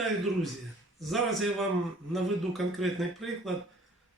Вітаю, друзі! Зараз я вам наведу конкретний приклад,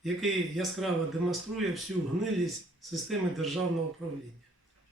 який яскраво демонструє всю гнилість системи державного управління.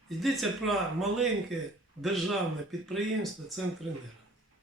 Йдеться про маленьке державне підприємство Центренерго,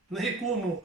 на якому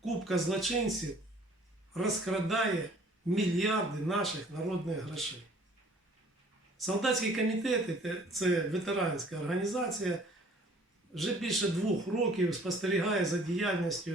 купка злочинців розкрадає мільярди наших народних грошей. Солдатські комітети це ветеранська організація, вже більше двох років спостерігає за діяльністю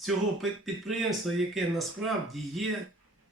цього підприємства, яке насправді є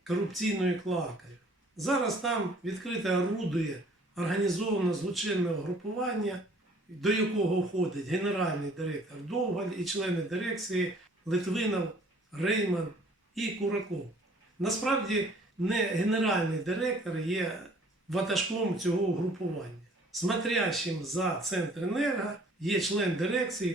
корупційною клакою. Зараз там відкрито орудує організоване злочинне угрупування, до якого входить генеральний директор Довгаль і члени дирекції Литвинов, Рейман і Кураков. Насправді не генеральний директор є ватажком цього угрупування. Смотрящим за Центренерго є член дирекції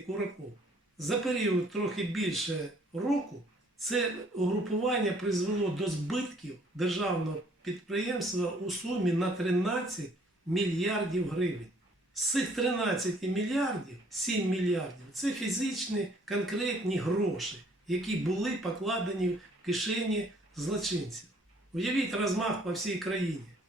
Кураков. За період трохи більше року це угрупування призвело до збитків державного підприємства у сумі на 13 мільярдів гривень. З цих 13 мільярдів 7 мільярдів це фізичні конкретні гроші, які були покладені в кишені злочинців. Уявіть розмах по всій країні,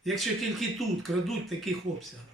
якщо тільки тут крадуть таких обсягах.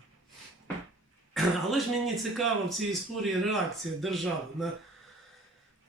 Але ж мені цікаво в цій історії реакція держави на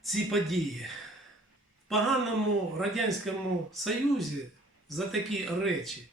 ці події. В поганому Радянському Союзі за такі речі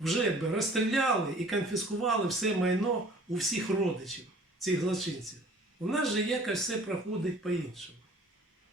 вже би розстріляли і конфіскували все майно у всіх родичів цих злочинців. У нас же якось все проходить по-іншому.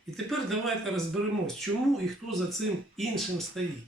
І тепер давайте розберемось, чому і хто за цим іншим стоїть.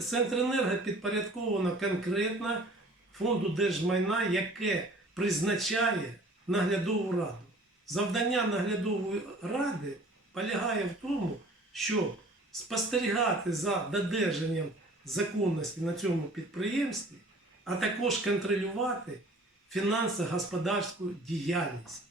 Центренерго підпорядковано конкретно фонду держмайна, яке призначає наглядову раду. Завдання наглядової ради полягає в тому, щоб спостерігати за додержанням законності на цьому підприємстві, а також контролювати фінансово-господарську діяльність.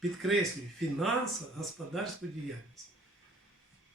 Підкреслюю, фінансово-господарську діяльність.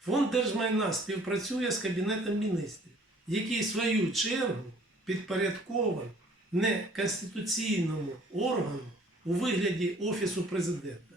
Фонд держмайна співпрацює з Кабінетом міністрів, який в свою чергу підпорядкований не конституційному органу у вигляді Офісу президента.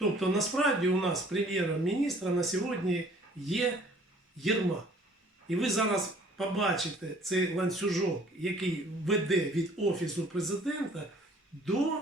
Тобто, насправді у нас прем'єром-міністра на сьогодні є Єрмак. І ви зараз побачите цей ланцюжок, який веде від Офісу президента до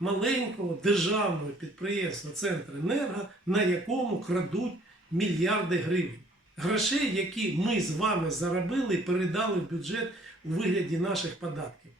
маленького державного підприємства Центренерго, на якому крадуть мільярди гривень. Грошей, які ми з вами заробили і передали в бюджет у вигляді наших податків.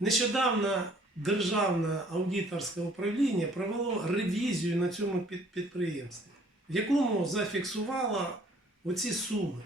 Нещодавно Державне аудиторське управління провело ревізію на цьому підприємстві, в якому зафіксувало оці суми.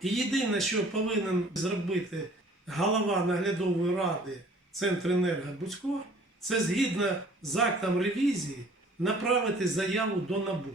І єдине, що повинен зробити голова наглядової ради Центренерго Буцько, це згідно з актом ревізії направити заяву до НАБУ.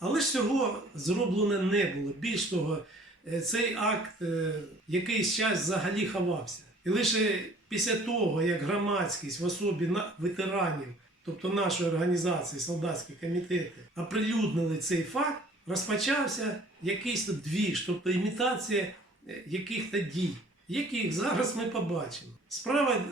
Але ж цього зроблено не було. Більш того, е, цей акт е, якийсь час взагалі ховався. І лише після того, як громадськість в особі ветеранів, тобто нашої організації, солдатські комітети, оприлюднили цей факт, розпочався якийсь двіж, тобто імітація е, яких-то дій, яких зараз ми побачимо. Справа е,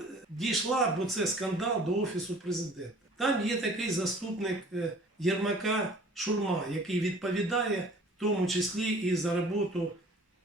дійшла, бо це скандал до Офісу президента. Там є такий заступник е, Єрмака Шурма, який відповідає в тому числі і за роботу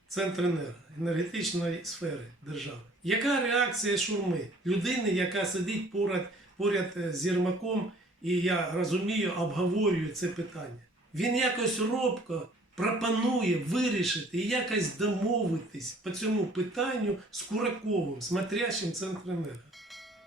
Центренерго, енергетичної сфери держави. Яка реакція Шурми? Людини, яка сидить поряд, поряд е, з Єрмаком, і я розумію, обговорює це питання. Він якось робко пропонує вирішити і якось домовитись по цьому питанню з Кураковим, смотрящим Центренерго.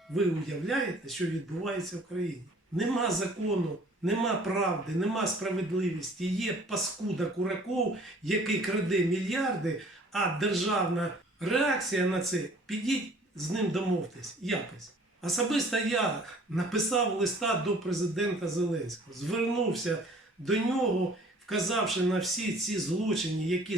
Ви уявляєте, що відбувається в країні? Нема закону, нема правди, нема справедливості. Є паскуда Кураков, який краде мільярди, а державна реакція на це підіть з ним домовтесь якось. Особисто я написав листа до президента Зеленського, звернувся до нього, вказавши на всі ці злочини, які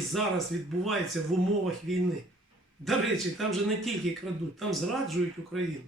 зараз відбуваються в умовах війни. До речі, там же не тільки крадуть, там зраджують Україну.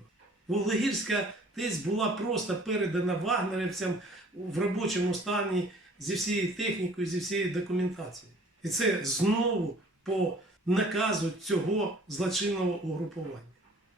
Вуглегірська ТЕС була просто передана вагнерівцям в робочому стані зі всією технікою, зі всією документацією. І це знову по наказу цього злочинного угрупування.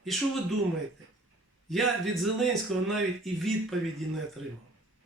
І що ви думаєте? Я від Зеленського навіть і відповіді не отримав.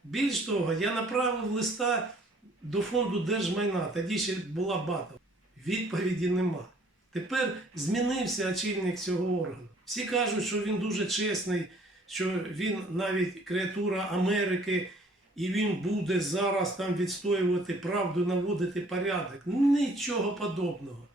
Більш того, я направив листа до фонду держмайна, тоді ще була Батова. Відповіді нема. Тепер змінився очільник цього органу. Всі кажуть, що він дуже чесний, що він навіть креатура Америки, і він буде зараз там відстоювати правду, наводити порядок. Нічого подобного.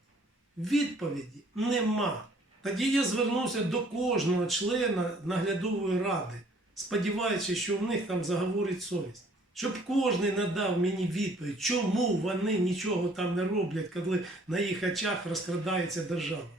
Відповіді нема. Тоді я звернувся до кожного члена наглядової ради, сподіваючись, що в них там заговорить совість. Щоб кожен надав мені відповідь, чому вони нічого там не роблять, коли на їх очах розкрадається держава.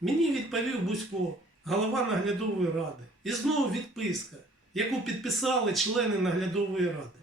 Мені відповів Бузько, голова наглядової ради. І знову відписка, яку підписали члени наглядової ради.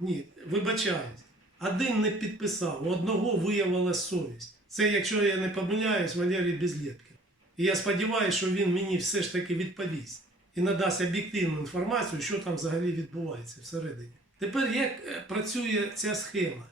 Ні, вибачаюсь. Один не підписав, у одного виявилася совість. Це, якщо я не помиляюсь, Валерій Безлєткин. І я сподіваюся, що він мені все ж таки відповість і надасть об'єктивну інформацію, що там взагалі відбувається всередині. Тепер як е, працює ця схема?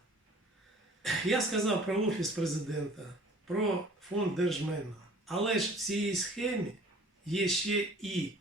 Я сказав про Офіс президента, про фонд держмайна. Але ж в цій схемі є ще і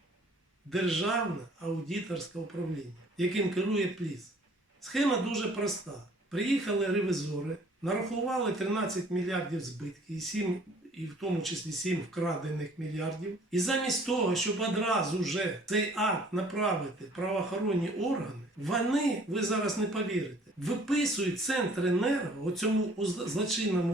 Державне аудиторське управління, яким керує Пліс. Схема дуже проста. Приїхали ревізори, нарахували 13 мільярдів збитків, і 7, і в тому числі 7 вкрадених мільярдів. І замість того, щоб одразу вже цей акт направити правоохоронні органи, вони, ви зараз не повірите, виписують центр енерго у цьому злочинному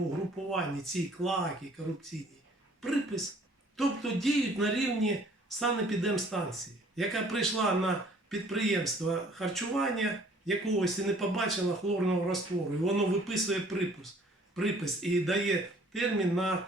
угрупуванні, цій клакі корупційній, припис. Тобто діють на рівні санепідемстанції, яка прийшла на підприємство харчування якогось і не побачила хлорного раствору. І воно виписує припис, припис і дає термін на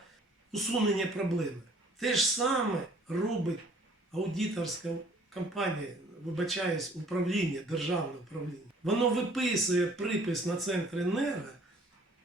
усунення проблеми. Те ж саме робить аудиторська компанія, вибачаюсь, управління, державне управління. Воно виписує припис на центр енерго,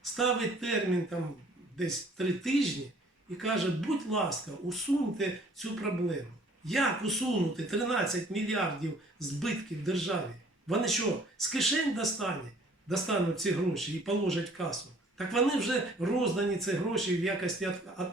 ставить термін там десь три тижні і каже, будь ласка, усуньте цю проблему. Як усунути 13 мільярдів збитків державі? Вони що, з кишень достануть, достануть ці гроші і положать в касу? Так вони вже роздані ці гроші в якості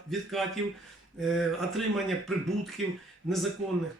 відкатів, е, отримання прибутків незаконних.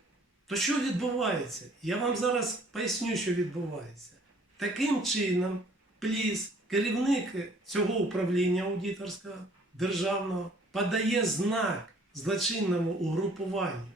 То що відбувається? Я вам зараз поясню, що відбувається. Таким чином, пліс, керівник цього управління аудиторського державного подає знак злочинному угрупуванню,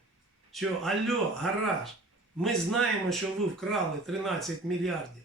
що Альо, гараж, ми знаємо, що ви вкрали 13 мільярдів.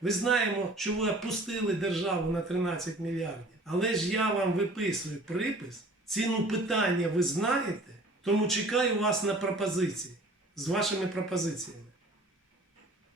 Ми знаємо, що ви опустили державу на 13 мільярдів. Але ж я вам виписую припис, ціну питання ви знаєте, тому чекаю вас на пропозиції з вашими пропозиціями.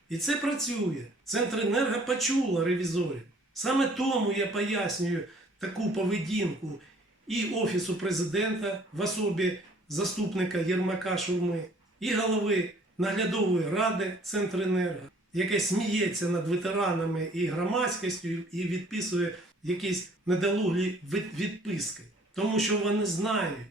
І це працює. Центренерго почула ревізорів. Саме тому я пояснюю таку поведінку і Офісу президента в особі заступника Єрмака Шурми, і голови наглядової ради Центренерго, яке сміється над ветеранами і громадськістю і відписує якісь недолуглі відписки. Тому що вони знають,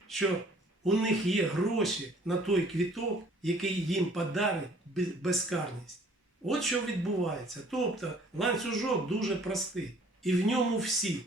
що у них є гроші на той квіток, який їм подарить безкарність. От що відбувається. Тобто ланцюжок дуже простий. І в ньому всі.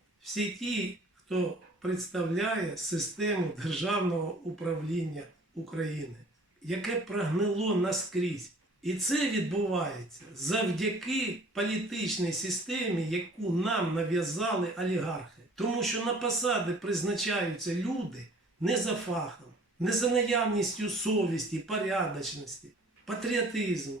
Всі ті, хто представляє систему державного управління України, яке прогнило наскрізь. І це відбувається завдяки політичній системі, яку нам нав'язали олігархи. Тому що на посади призначаються люди не за фахом, не за наявністю совісті, порядочності, патріотизму,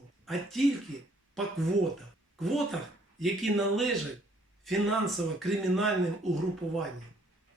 а тільки по квотах. Квотах, які належать фінансово-кримінальним угрупуванням,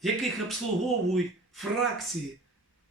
яких обслуговують фракції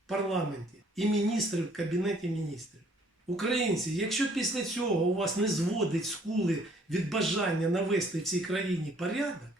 в парламенті і міністри в Кабінеті міністрів. Українці, якщо після цього у вас не зводить скули від бажання навести в цій країні порядок,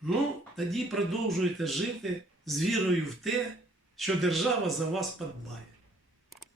ну тоді продовжуйте жити з вірою в те, що держава за вас подбає.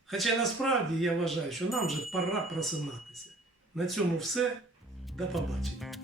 Хоча насправді я вважаю, що нам вже пора просинатися. На цьому все. До побачення.